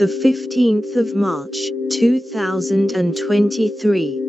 the 15th of March, 2023.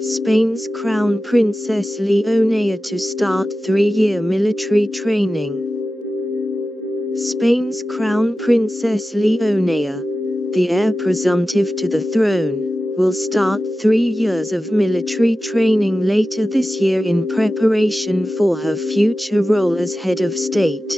Spain's Crown Princess Leonor to start three-year military training. Spain's Crown Princess Leonor, the heir presumptive to the throne, will start three years of military training later this year in preparation for her future role as head of state.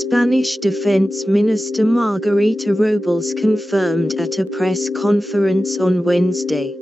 Spanish Defense Minister Margarita Robles confirmed at a press conference on Wednesday.